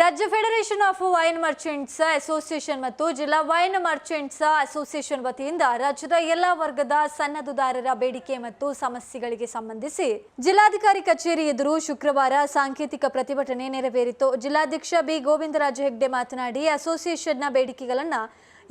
ರಾಜ್ಯ federation of wine merchants association ಮತ್ತು ಜಿಲ್ಲಾ ವೈನ್ ಮರ್ಚೆಂಟ್ಸ್ ಅಸೋಸಿಯೇಷನ್ ವತಿಯಿಂದ ರಾಜ್ಯದ ಎಲ್ಲಾ ವರ್ಗದ ಸನ್ನದುದಾರರ ಬೇಡಿಕೆ ಮತ್ತು ಸಮಸ್ಯೆಗಳಿಗೆ ಸಂಬಂಧಿಸಿ ಜಿಲ್ಲಾಧಿಕಾರಿ ಕಚೇರಿ ಎದುರು ಶುಕ್ರವಾರ ಸಾಂಕೇತಿಕ ಪ್ರತಿಭಟನೆ ನೆರವೇರಿತು. ಜಿಲ್ಲಾಧ್ಯಕ್ಷ ಬಿ. ಗೋವಿಂದರಾಜ ಹೆಗ್ಡೆ ಮಾತನಾಡಿ, ಅಸೋಸಿಯೇಷನ್ನ ಬೇಡಿಕೆಗಳನ್ನು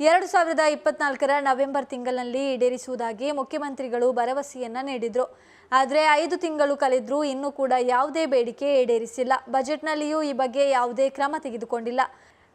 ಎರಡು ಸಾವಿರದ ಇಪ್ಪತ್ನಾಲ್ಕರ ನವೆಂಬರ್ ತಿಂಗಳಲ್ಲಿ ಈಡೇರಿಸುವುದಾಗಿ ಮುಖ್ಯಮಂತ್ರಿಗಳು ಭರವಸೆಯನ್ನ ನೀಡಿದ್ರು. ಆದರೆ ಐದು ತಿಂಗಳು ಕಳೆದರೂ ಇನ್ನೂ ಕೂಡ ಯಾವುದೇ ಬೇಡಿಕೆ ಈಡೇರಿಸಿಲ್ಲ. ಬಜೆಟ್ನಲ್ಲಿಯೂ ಈ ಬಗ್ಗೆ ಯಾವುದೇ ಕ್ರಮ ತೆಗೆದುಕೊಂಡಿಲ್ಲ.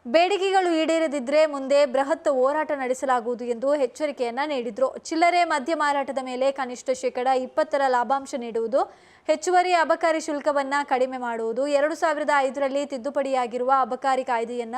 ಬೇಡಿಕೆಗಳು ಈಡೇರದಿದ್ದರೆ ಮುಂದೆ ಬೃಹತ್ ಹೋರಾಟ ನಡೆಸಲಾಗುವುದು ಎಂದು ಎಚ್ಚರಿಕೆಯನ್ನ ನೀಡಿದರು. ಚಿಲ್ಲರೆ ಮದ್ಯ ಮಾರಾಟದ ಮೇಲೆ ಕನಿಷ್ಠ ಶೇಕಡ ಇಪ್ಪತ್ತರ ಲಾಭಾಂಶ ನೀಡುವುದು, ಹೆಚ್ಚುವರಿ ಅಬಕಾರಿ ಶುಲ್ಕವನ್ನ ಕಡಿಮೆ ಮಾಡುವುದು, ಎರಡು ಸಾವಿರದ ಐದರಲ್ಲಿ ತಿದ್ದುಪಡಿಯಾಗಿರುವ ಅಬಕಾರಿ ಕಾಯ್ದೆಯನ್ನ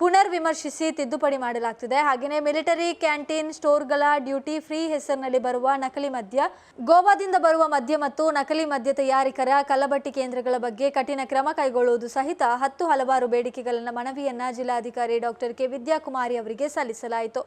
ಪುನರ್ ವಿಮರ್ಶಿಸಿ ತಿದ್ದುಪಡಿ ಮಾಡಲಾಗ್ತಿದೆ. ಹಾಗೆಯೇ ಮಿಲಿಟರಿ ಕ್ಯಾಂಟೀನ್ ಸ್ಟೋರ್ಗಳ ಡ್ಯೂಟಿ ಫ್ರೀ ಹೆಸರಿನಲ್ಲಿ ಬರುವ ನಕಲಿ ಮದ್ಯ, ಗೋವಾದಿಂದ ಬರುವ ಮದ್ಯ ಮತ್ತು ನಕಲಿ ಮದ್ಯ ತಯಾರಿಕರ ಕಲ್ಲಬಟ್ಟಿ ಕೇಂದ್ರಗಳ ಬಗ್ಗೆ ಕಠಿಣ ಕ್ರಮ ಕೈಗೊಳ್ಳುವುದು ಸಹಿತ ಹತ್ತು ಹಲವಾರು ಬೇಡಿಕೆಗಳನ್ನು ಮನವಿಯನ್ನ ಜಿಲ್ಲಾಧಿಕಾರಿ ಡಾಕ್ಟರ್ ಕೆ ವಿದ್ಯಾಕುಮಾರಿ ಅವರಿಗೆ ಸಲ್ಲಿಸಲಾಯಿತು.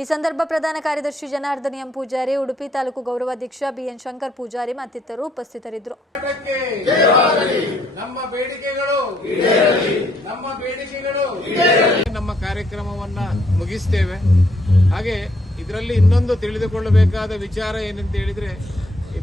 ಈ ಸಂದರ್ಭ ಪ್ರಧಾನ ಕಾರ್ಯದರ್ಶಿ ಜನಾರ್ದನ್ ಎಂ ಪೂಜಾರಿ, ಉಡುಪಿ ತಾಲೂಕು ಗೌರವಾಧ್ಯಕ್ಷ ಬಿಎನ್ ಶಂಕರ್ ಪೂಜಾರಿ ಮತ್ತಿತರರು ಉಪಸ್ಥಿತರಿದ್ದರು. ನಮ್ಮ ಬೇಡಿಕೆಗಳು ನಮ್ಮ ಬೇಡಿಕೆಗಳು ನಮ್ಮ ಕಾರ್ಯಕ್ರಮವನ್ನ ಮುಗಿಸ್ತೇವೆ. ಹಾಗೆ ಇದರಲ್ಲಿ ಇನ್ನೊಂದು ತಿಳಿದುಕೊಳ್ಳಬೇಕಾದ ವಿಚಾರ ಏನಂತ ಹೇಳಿದ್ರೆ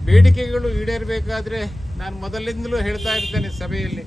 ಬೇಡಿಕೆಗಳು ಈಡೇರಬೇಕಾದ್ರೆ ನಾನು ಮೊದಲಿಂದಲೂ ಹೇಳ್ತಾ ಇರ್ತೇನೆ ಸಭೆಯಲ್ಲಿ,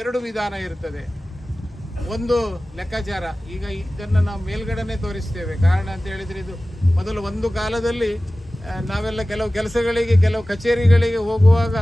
ಎರಡು ವಿಧಾನ ಇರ್ತದೆ. ಒಂದು ಲೆಕ್ಕಾಚಾರ. ಈಗ ಇದನ್ನು ನಾವು ಮೇಲ್ಗಡೆನೆ ತೋರಿಸ್ತೇವೆ. ಕಾರಣ ಅಂತ ಹೇಳಿದ್ರೆ ಇದು ಮೊದಲು ಒಂದು ಕಾಲದಲ್ಲಿ ನಾವೆಲ್ಲ ಕೆಲವು ಕೆಲಸಗಳಿಗೆ, ಕೆಲವು ಕಚೇರಿಗಳಿಗೆ ಹೋಗುವಾಗ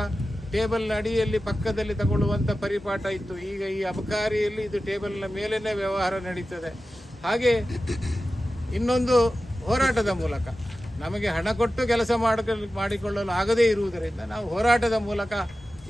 ಟೇಬಲ್ ಅಡಿಯಲ್ಲಿ ಪಕ್ಕದಲ್ಲಿ ತಗೊಳ್ಳುವಂಥ ಪರಿಪಾಠ ಇತ್ತು. ಈಗ ಈ ಅಬಕಾರಿಯಲ್ಲಿ ಇದು ಟೇಬಲ್ನ ಮೇಲೇನೆ ವ್ಯವಹಾರ ನಡೀತದೆ. ಹಾಗೆ ಇನ್ನೊಂದು ಹೋರಾಟದ ಮೂಲಕ. ನಮಗೆ ಹಣ ಕೊಟ್ಟು ಕೆಲಸ ಮಾಡಿಕೊಳ್ಳ ಮಾಡಿಕೊಳ್ಳಲು ಆಗದೇ ಇರುವುದರಿಂದ ನಾವು ಹೋರಾಟದ ಮೂಲಕ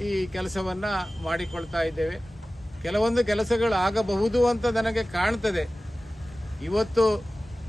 ಈ ಕೆಲಸವನ್ನ ಮಾಡಿಕೊಳ್ತಾ ಇದ್ದೇವೆ. ಕೆಲವೊಂದು ಕೆಲಸಗಳು ಆಗಬಹುದು ಅಂತ ನನಗೆ ಕಾಣ್ತದೆ. ಇವತ್ತು,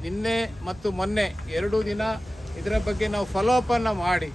ನಿನ್ನೆ ಮತ್ತು ಮೊನ್ನೆ ಎರಡು ದಿನ ಇದರ ಬಗ್ಗೆ ನಾವು ಫಾಲೋ ಅನ್ನ ಮಾಡಿ.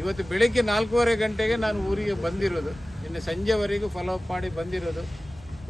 ಇವತ್ತು ಬೆಳಿಗ್ಗೆ ನಾಲ್ಕೂವರೆ ಗಂಟೆಗೆ ನಾನು ಊರಿಗೆ ಬಂದಿರೋದು. ನಿನ್ನೆ ಸಂಜೆವರೆಗೂ ಫಾಲೋ ಅಪ್ ಮಾಡಿ ಬಂದಿರೋದು.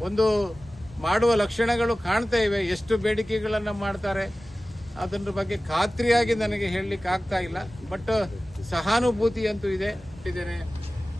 ಒಂದು ಮಾಡುವ ಲಕ್ಷಣಗಳು ಕಾಣ್ತಾ ಇವೆ. ಎಷ್ಟು ಬೇಡಿಕೆಗಳನ್ನು ಮಾಡ್ತಾರೆ, ಅದರ ಬಗ್ಗೆ ಖಾತ್ರಿಯಾಗಿ ನನಗೆ ಹೇಳಲಿಕ್ಕೆ ಆಗ್ತಾ ಇಲ್ಲ. ಬಟ್ ಸಹಾನುಭೂತಿ ಅಂತೂ ಇದೆ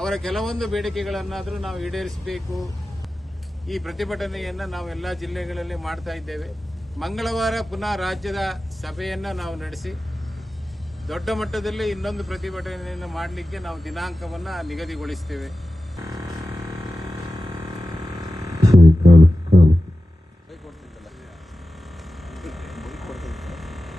ಅವರ ಕೆಲವೊಂದು ಬೇಡಿಕೆಗಳನ್ನಾದರೂ ನಾವು ಈಡೇರಿಸಬೇಕು. ಈ ಪ್ರತಿಭಟನೆಯನ್ನು ನಾವು ಎಲ್ಲ ಜಿಲ್ಲೆಗಳಲ್ಲಿ ಮಾಡ್ತಾ ಇದ್ದೇವೆ. ಮಂಗಳವಾರ ಪುನಃ ರಾಜ್ಯದ ಸಭೆಯನ್ನು ನಾವು ನಡೆಸಿ, ದೊಡ್ಡ ಮಟ್ಟದಲ್ಲಿ ಇನ್ನೊಂದು ಪ್ರತಿಭಟನೆಯನ್ನು ಮಾಡಲಿಕ್ಕೆ ನಾವು ದಿನಾಂಕವನ್ನು ನಿಗದಿಗೊಳಿಸ್ತೇವೆ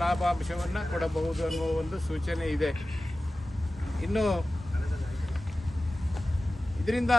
ಲಾಭಾಂಶವನ್ನು ಕೊಡಬಹುದು ಅನ್ನುವ ಒಂದು ಸೂಚನೆ ಇದೆ. ಇನ್ನು ಇದರಿಂದ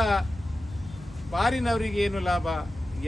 ಬಾರಿನವರಿಗೆ ಏನು ಲಾಭ?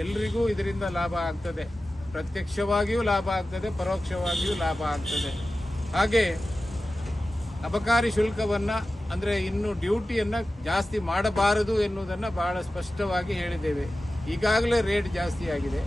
ಎಲ್ರಿಗೂ ಇದರಿಂದ ಲಾಭ ಆಗ್ತದೆ. ಪ್ರತ್ಯಕ್ಷವಾಗಿಯೂ ಲಾಭ ಆಗ್ತದೆ, ಪರೋಕ್ಷವಾಗಿಯೂ ಲಾಭ ಆಗ್ತದೆ. ಹಾಗೆ ಅಬಕಾರಿ ಶುಲ್ಕವನ್ನ, ಅಂದ್ರೆ ಇನ್ನು ಡ್ಯೂಟಿಯನ್ನು ಜಾಸ್ತಿ ಮಾಡಬಾರದು ಎನ್ನುವುದನ್ನು ಬಹಳ ಸ್ಪಷ್ಟವಾಗಿ ಹೇಳಿದ್ದೇವೆ. ಈಗಾಗಲೇ ರೇಟ್ ಜಾಸ್ತಿ ಆಗಿದೆ.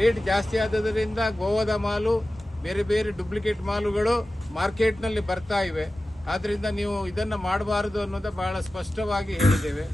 ರೇಟ್ ಜಾಸ್ತಿ ಆದದರಿಂದ ಗೋವಾದ ಮಾಲು, ಬೇರೆ ಬೇರೆ ಡುಪ್ಲಿಕೇಟ್ ಮಾಲುಗಳು ಮಾರ್ಕೆಟ್ನಲ್ಲಿ ಬರ್ತಾ ಇವೆ. ಆದ್ರಿಂದ ನೀವು ಇದನ್ನ ಮಾಡಬಾರದು ಅನ್ನೋದು ಬಹಳ ಸ್ಪಷ್ಟವಾಗಿ ಹೇಳಿದ್ದೇವೆ.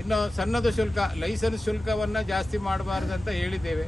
ಇನ್ನು ಸಣ್ಣದು ಶುಲ್ಕ, ಲೈಸೆನ್ಸ್ ಶುಲ್ಕವನ್ನ ಜಾಸ್ತಿ ಮಾಡಬಾರದು ಅಂತ ಹೇಳಿದ್ದೇವೆ.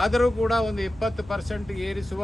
ಆದರೂ ಕೂಡ ಒಂದು ಇಪ್ಪತ್ತು ಪರ್ಸೆಂಟ್ ಏರಿಸುವ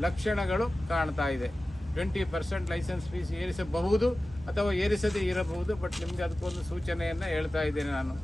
ಲಕ್ಷಣಗಳು ಕಾಣ್ತಾ ಇದೆ. ಟ್ವೆಂಟಿ ಪರ್ಸೆಂಟ್ ಲೈಸೆನ್ಸ್ ಫೀಸ್ ಏರಿಸಬಹುದು ಅಥವಾ ಏರಿಸದೇ ಇರಬಹುದು, ಬಟ್ ನಿಮ್ಗೆ ಅದಕ್ಕೊಂದು ಸೂಚನೆಯನ್ನ ಹೇಳ್ತಾ ಇದ್ದೇನೆ ನಾನು.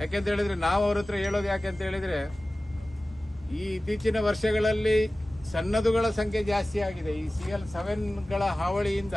ಯಾಕೆಂತ ಹೇಳಿದ್ರೆ ನಾವು ಅವ್ರ ಹತ್ರ ಹೇಳೋದು ಯಾಕೆ ಅಂತ ಹೇಳಿದ್ರೆ, ಈ ಇತ್ತೀಚಿನ ವರ್ಷಗಳಲ್ಲಿ ಸನ್ನದುಗಳ ಸಂಖ್ಯೆ ಜಾಸ್ತಿ ಆಗಿದೆ. ಈ ಸಿ ಎಲ್ ಸೆವೆನ್ಗಳ ಹಾವಳಿಯಿಂದ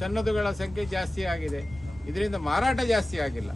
ಸನ್ನದುಗಳ ಸಂಖ್ಯೆ ಜಾಸ್ತಿ ಆಗಿದೆ. ಇದರಿಂದ ಮಾರಾಟ ಜಾಸ್ತಿ ಆಗಿಲ್ಲ.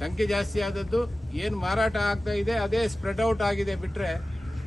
ಸಂಖ್ಯೆ ಜಾಸ್ತಿ ಆದದ್ದು ಏನು ಮಾರಾಟ ಆಗ್ತಾ ಇದೆ, ಅದೇ ಸ್ಪ್ರೆಡ್ ಔಟ್ ಆಗಿದೆ ಬಿಟ್ಟರೆ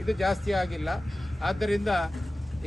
ಇದು ಜಾಸ್ತಿ ಆಗಿಲ್ಲ. ಆದ್ದರಿಂದ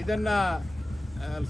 ಇದನ್ನು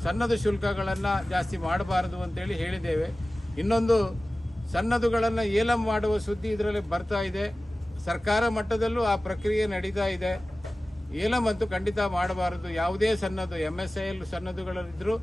ಸನ್ನದು ಶುಲ್ಕಗಳನ್ನು ಜಾಸ್ತಿ ಮಾಡಬಾರದು ಅಂತೇಳಿ ಹೇಳಿದ್ದೇವೆ. ಇನ್ನೊಂದು ಸನ್ನದುಗಳನ್ನು ಏಲಂ ಮಾಡುವ ಸುದ್ದಿ ಇದರಲ್ಲಿ ಬರ್ತಾ ಇದೆ. ಸರ್ಕಾರ ಮಟ್ಟದಲ್ಲೂ ಆ ಪ್ರಕ್ರಿಯೆ ನಡೀತಾ ಇದೆ. ಏಲಂ ಅಂತೂ ಖಂಡಿತ ಮಾಡಬಾರದು. ಯಾವುದೇ ಸನ್ನದು ಎಂ ಎಸ್ ಐ ಎಲ್ ಸನ್ನದ್ದುಗಳಿದ್ರು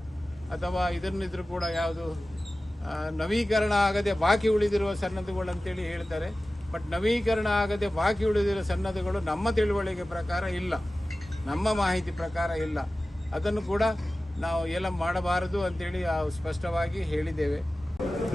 ಅಥವಾ ಇದನ್ನಿದ್ರು ಕೂಡ ಯಾವುದು ನವೀಕರಣ ಆಗದೆ ಬಾಕಿ ಉಳಿದಿರುವ ಸನ್ನದುಗಳು ಅಂತೇಳಿ ಹೇಳ್ತಾರೆ. ಬಟ್ ನವೀಕರಣ ಆಗದೆ ಬಾಕಿ ಉಳಿದಿರುವ ಸನ್ನದುಗಳು ನಮ್ಮ ತಿಳುವಳಿಕೆ ಪ್ರಕಾರ ಇಲ್ಲ. ನಮ್ಮ ಮಾಹಿತಿ ಪ್ರಕಾರ ಇಲ್ಲ. ಅದನ್ನು ಕೂಡ ನಾವು ಎಲ್ಲ ಮಾಡಬಾರದು ಅಂತೇಳಿ ಸ್ಪಷ್ಟವಾಗಿ ಹೇಳಿದ್ದೇವೆ.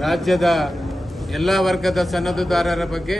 ರಾಜ್ಯದ ಎಲ್ಲ ವರ್ಗದ ಸನ್ನದುದಾರರ ಬಗ್ಗೆ,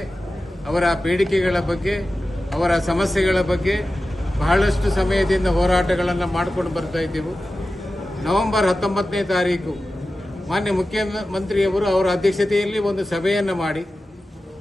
ಅವರ ಬೇಡಿಕೆಗಳ ಬಗ್ಗೆ, ಅವರ ಸಮಸ್ಯೆಗಳ ಬಗ್ಗೆ ಬಹಳಷ್ಟು ಸಮಯದಿಂದ ಹೋರಾಟಗಳನ್ನು ಮಾಡಿಕೊಂಡು ಬರ್ತಾ ಇದ್ದೀವಿ. ನವೆಂಬರ್ ಹತ್ತೊಂಬತ್ತನೇ ತಾರೀಕು ಮಾನ್ಯ ಮುಖ್ಯಮಂತ್ರಿಯವರು ಅವರ ಅಧ್ಯಕ್ಷತೆಯಲ್ಲಿ ಒಂದು ಸಭೆಯನ್ನು ಮಾಡಿ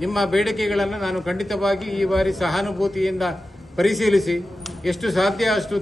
ನಿಮ್ಮ ಬೇಡಿಕೆಗಳನ್ನು ನಾನು ಖಂಡಿತವಾಗಿ ಈ ಬಾರಿ ಸಹಾನುಭೂತಿಯಿಂದ ಪರಿಶೀಲಿಸಿ ಎಷ್ಟು ಸಾಧ್ಯ ಅಷ್ಟು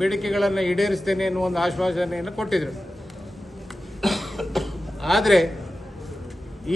ಬೇಡಿಕೆಗಳನ್ನು ಈಡೇರಿಸ್ತೇನೆ ಎನ್ನುವ ಒಂದು ಆಶ್ವಾಸನೆಯನ್ನು ಕೊಟ್ಟಿದ್ದರು ಆದರೆ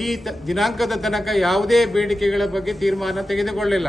ಈ ದಿನಾಂಕದ ತನಕ ಯಾವುದೇ ಬೇಡಿಕೆಗಳ ಬಗ್ಗೆ ತೀರ್ಮಾನ ತೆಗೆದುಕೊಳ್ಳಿಲ್ಲ.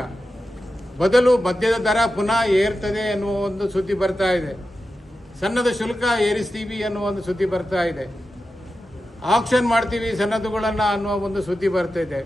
ಬದಲು ಮದ್ಯದ ದರ ಪುನಃ ಏರ್ತದೆ ಎನ್ನುವ ಒಂದು ಸುದ್ದಿ ಬರ್ತಾ ಇದೆ. ಸಣ್ಣದ ಶುಲ್ಕ ಏರಿಸ್ತೀವಿ ಅನ್ನುವ ಒಂದು ಸುದ್ದಿ ಬರ್ತಾ ಇದೆ. ಆಕ್ಷನ್ ಮಾಡ್ತೀವಿ ಸನ್ನದುಗಳನ್ನು ಅನ್ನುವ ಒಂದು ಸುದ್ದಿ ಬರ್ತಾ ಇದೆ.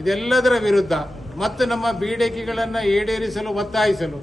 ಇದೆಲ್ಲದರ ವಿರುದ್ಧ ಮತ್ತು ನಮ್ಮ ಬೇಡಿಕೆಗಳನ್ನು ಈಡೇರಿಸಲು, ಒತ್ತಾಯಿಸಲು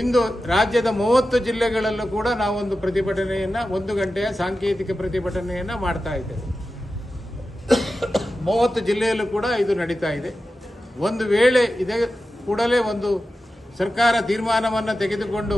ಇಂದು ರಾಜ್ಯದ ಮೂವತ್ತು ಜಿಲ್ಲೆಗಳಲ್ಲೂ ಕೂಡ ನಾವೊಂದು ಪ್ರತಿಭಟನೆಯನ್ನ, ಒಂದು ಗಂಟೆಯ ಸಾಂಕೇತಿಕ ಪ್ರತಿಭಟನೆಯನ್ನ ಮಾಡ್ತಾ ಇದ್ದೇವೆ. ಮೂವತ್ತು ಜಿಲ್ಲೆಯಲ್ಲೂ ಕೂಡ ಇದು ನಡೀತಾ ಇದೆ. ಒಂದು ವೇಳೆ ಇದೇ ಕೂಡಲೇ ಒಂದು ಸರ್ಕಾರ ತೀರ್ಮಾನವನ್ನು ತೆಗೆದುಕೊಂಡು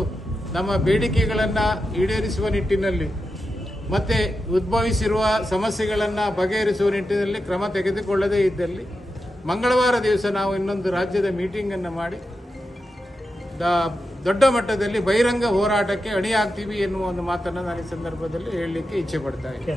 ನಮ್ಮ ಬೇಡಿಕೆಗಳನ್ನು ಈಡೇರಿಸುವ ನಿಟ್ಟಿನಲ್ಲಿ ಮತ್ತೆ ಉದ್ಭವಿಸಿರುವ ಸಮಸ್ಯೆಗಳನ್ನು ಬಗೆಹರಿಸುವ ನಿಟ್ಟಿನಲ್ಲಿ ಕ್ರಮ ತೆಗೆದುಕೊಳ್ಳದೇ ಇದ್ದಲ್ಲಿ ಮಂಗಳವಾರ ದಿವಸ ನಾವು ಇನ್ನೊಂದು ರಾಜ್ಯದ ಮೀಟಿಂಗನ್ನು ಮಾಡಿ ದ- ದೊಡ್ಡ ಮಟ್ಟದಲ್ಲಿ ಬಹಿರಂಗ ಹೋರಾಟಕ್ಕೆ ಅಣಿಯಾಗ್ತೀವಿ ಎನ್ನುವ ಒಂದು ಮಾತನ್ನು ನಾನು ಈ ಸಂದರ್ಭದಲ್ಲಿ ಹೇಳಲಿಕ್ಕೆ ಇಚ್ಛೆ ಪಡ್ತಾ ಇದ್ದೀನಿ.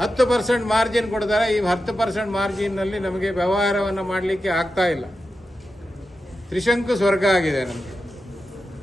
ಹತ್ತು ಪರ್ಸೆಂಟ್ ಮಾರ್ಜಿನ್ ಕೊಡ್ತಾರೆ. ಈ ಹತ್ತು ಪರ್ಸೆಂಟ್ ಮಾರ್ಜಿನ್ನಲ್ಲಿ ನಮಗೆ ವ್ಯವಹಾರವನ್ನು ಮಾಡಲಿಕ್ಕೆ ಆಗ್ತಾ ಇಲ್ಲ. ತ್ರಿಶಂಕು ಸ್ವರ್ಗ ಆಗಿದೆ ನಮಗೆ.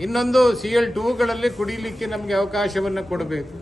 ಇನ್ನೊಂದು ಸಿ ಎಲ್ ಟೂಗಳಲ್ಲಿ ಕುಡಿಲಿಕ್ಕೆ ನಮಗೆ ಅವಕಾಶವನ್ನು ಕೊಡಬೇಕು.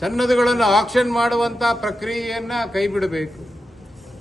ಸನ್ನದುಗಳನ್ನು ಆಕ್ಷನ್ ಮಾಡುವಂಥ ಪ್ರಕ್ರಿಯೆಯನ್ನು ಕೈ ಬಿಡಬೇಕು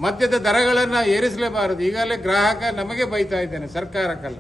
ಮದ್ಯದ ದರಗಳನ್ನು ಏರಿಸಲೇಬಾರದು. ಈಗಾಗಲೇ ಗ್ರಾಹಕ ನಮಗೆ ಬೈತಾ ಇದ್ದಾನೆ, ಸರ್ಕಾರಕ್ಕಲ್ಲ.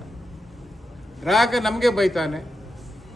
ಗ್ರಾಹಕ ನಮಗೆ ಬೈತಾನೆ.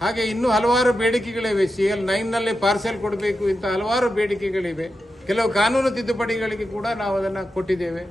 ಹಾಗೆ ಇನ್ನೂ ಹಲವಾರು ಬೇಡಿಕೆಗಳಿವೆ. ಸಿ ಎಲ್ ನೈನ್ನಲ್ಲಿ ಪಾರ್ಸೆಲ್ ಕೊಡಬೇಕು ಇಂಥ ಹಲವಾರು ಬೇಡಿಕೆಗಳಿವೆ. ಕೆಲವು ಕಾನೂನು ತಿದ್ದುಪಡಿಗಳಿಗೆ ಕೂಡ ನಾವು ಅದನ್ನು ಕೊಟ್ಟಿದ್ದೇವೆ.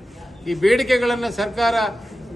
ಈ ಬೇಡಿಕೆಗಳನ್ನು ಸರ್ಕಾರ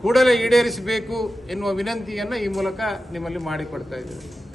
ಕೂಡಲೇ ಈಡೇರಿಸಬೇಕು ಎನ್ನುವ ವಿನಂತಿಯನ್ನು ಈ ಮೂಲಕ ನಿಮ್ಮಲ್ಲಿ ಮಾಡಿಕೊಡ್ತಾ ಇದ್ದೇವೆ.